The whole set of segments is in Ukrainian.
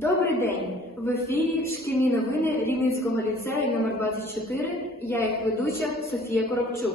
Добрий день! В ефірі шкільні новини Рівненського ліцею номер 24 Я їх ведуча Софія Коробчук.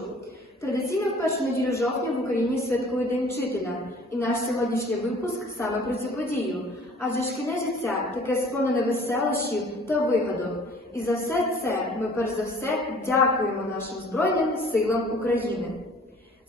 Традиційно в першу неділю жовтня в Україні святкує День вчителя, і наш сьогоднішній випуск саме про цю подію. Адже шкільне життя таке сповнене веселощів та вигадок. І за все це ми перш за все дякуємо нашим Збройним силам України.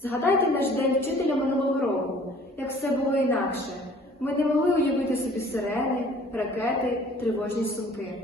Згадайте наш день вчителя минулого року, як все було інакше. Ми не могли уявити собі сирени, ракети, тривожні сумки.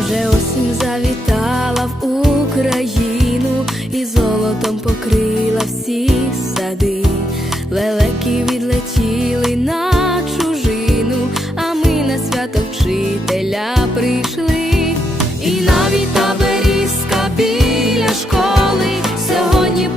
Вже осінь завітала в Україну і золотом покрила всі сади. Лелеки відлетіли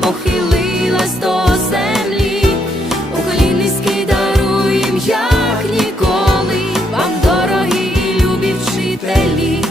похилилась до землі. Український даруєм, як ніколи, вам дорогі і любі вчителі.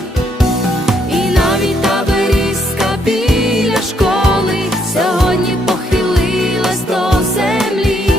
І навіть та берізка біля школи сьогодні похилилась до землі.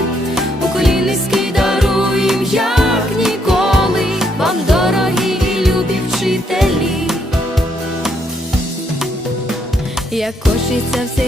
Український даруєм, як ніколи, вам дорогі і любі вчителі. Як хочеться в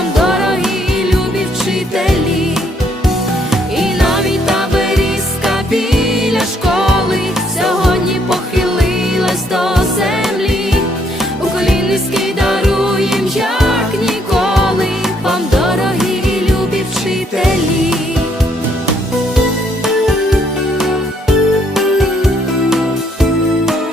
ніколи,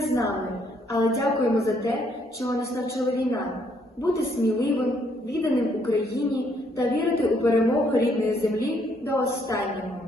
з нами, але дякуємо за те, чого нас навчила війна. Бути сміливим, відданим Україні та вірити у перемогу рідної землі до останнього.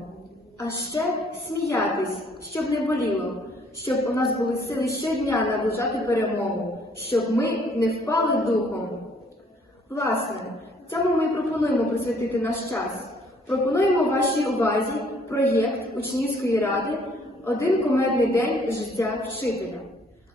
А ще сміятись, щоб не боліло, щоб у нас були сили щодня наближати перемогу, щоб ми не впали духом. Власне, цьому ми пропонуємо присвятити наш час. Пропонуємо вашій увазі проєкт учнівської ради Один кумедний день життя вчителя.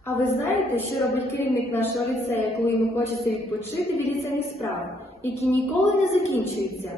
А ви знаєте, що робить керівник нашого ліцею, коли йому хочеться відпочити від ліцейних справ, які ніколи не закінчуються?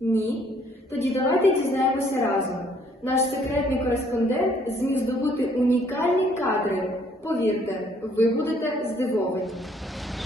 Ні? Тоді давайте дізнаємося разом. Наш секретний кореспондент зміг здобути унікальні кадри. Повірте, ви будете здивовані.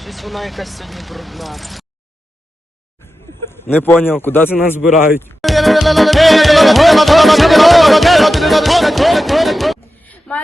Щось вона якась сьогодні брудна. Не поняв, куди це нас збирають?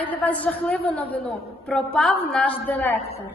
Маю для вас жахливу новину. Пропав наш директор.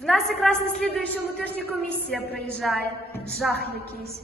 В нас якраз на слідуючому тижні комісія приїжджає. Жах якийсь.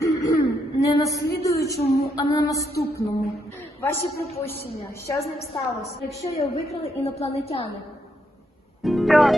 Не на слідуючому, а на наступному. Ваші припущення, що з ним сталося? Якщо його викрали інопланетяни.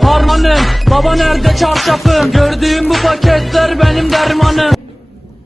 Harmanım, baba nerede çarşafım? Gördüğüm bu paketler benim dermanım.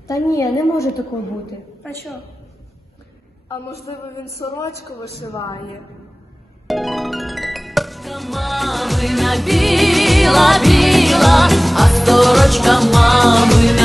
Та ні, не може такого бути. А що? А можливо він сорочку вишиває? Мамина біла, біла, а сорочка мамина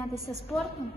зайнятися спортом?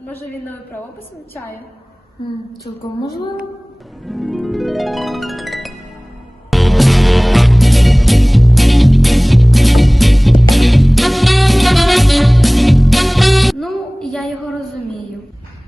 Може він новий правопис вивчає? Цілком можливо. Ну, я його розумію.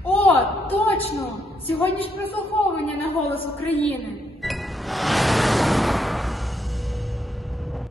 О, точно! Сьогодні ж прослуховування на голос України.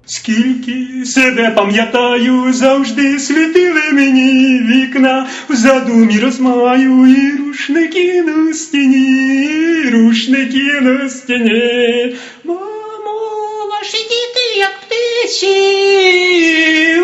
Скільки себе пам'ятаю, завжди світили мені вікна, в задумі розмаю і рушники на стіні, рушники на стіні. Мамо, ваші діти, як птиці,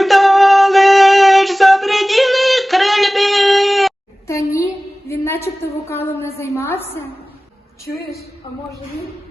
вдалеч забриділи крильби. Та ні, він начебто вокалом не займався. Чуєш? А може він?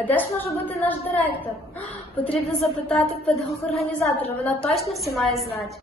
А де ж може бути наш директор? Потрібно запитати педагог-організатора, вона точно все має знати.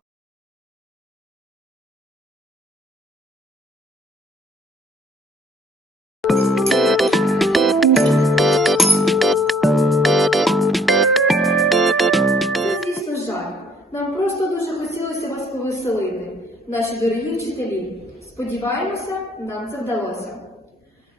Нам просто дуже хотілося вас повеселити, наші дорогі вчителі. Сподіваємося, нам це вдалося.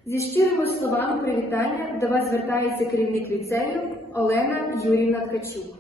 Зі щирими словами привітання до вас звертається керівник ліцею Олена Юрівна Ткачук.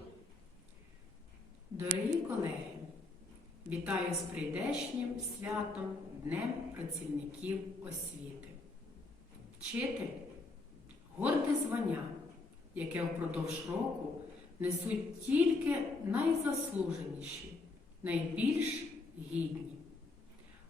Дорогі колеги, вітаю з прийдешнім святом Днем працівників освіти. Вчитель горде звання, яке впродовж року несуть тільки найзаслуженіші, найбільш гідні.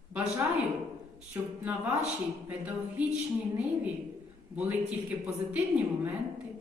Бажаю, щоб на вашій педагогічній ниві були тільки позитивні моменти,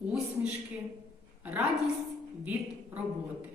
усмішки, радість від роботи.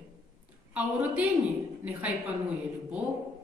А у родині нехай панує любов,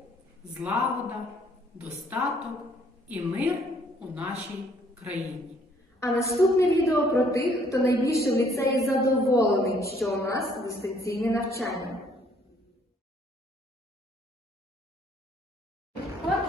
злагода, достаток і мир у нашій країні. А наступне відео про тих, хто найбільше в ліцеї задоволений, що у нас дистанційне навчання.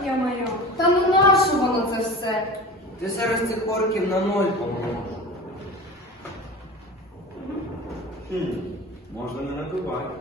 Я моя. Та ну нащо воно це все? Ти зараз цих орків на ноль поможеш. Можна не набивати.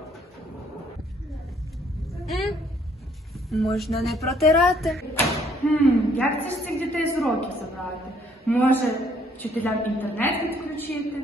Можна не протирати. Хм, як це ж цих дітей з уроків забрати? Може, вчителям інтернет відключити?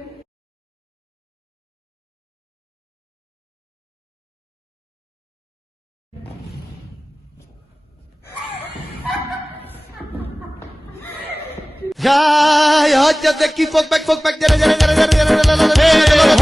Jai hajjat ki fok bak fok bak jere jere jere jere jere jere jere jere jere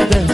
jere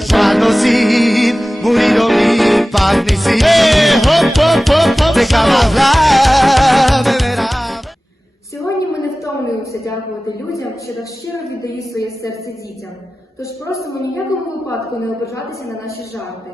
втомлюємося дякувати людям, що так щиро віддають своє серце дітям. Тож просимо ні в випадку не ображатися на наші жарти.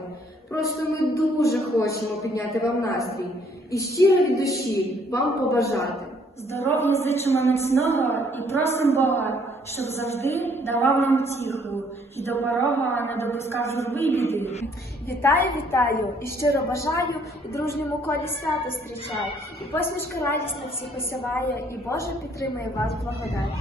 Просто ми дуже хочемо підняти вам настрій і щиро від душі вам побажати. Здоров'я зичимо міцного і просим Бога, щоб завжди давав нам тіху і до порога не допускав журби й біди. Вітаю, вітаю і щиро бажаю, і дружньому колі свято зустрічаю, і посмішка радісна всі посяває, і Боже підтримує вас благодать.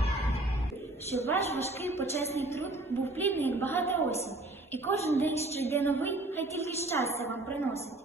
Щоб ваш важкий почесний труд був плідний, як багата осінь, і кожен день, що йде новий, хай тільки щастя вам приносить.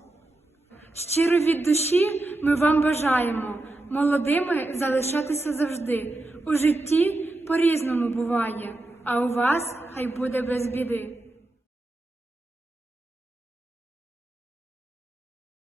Щиро від душі ми вам бажаємо молодими залишатися завжди. У житті по-різному буває, а у вас хай буде без біди.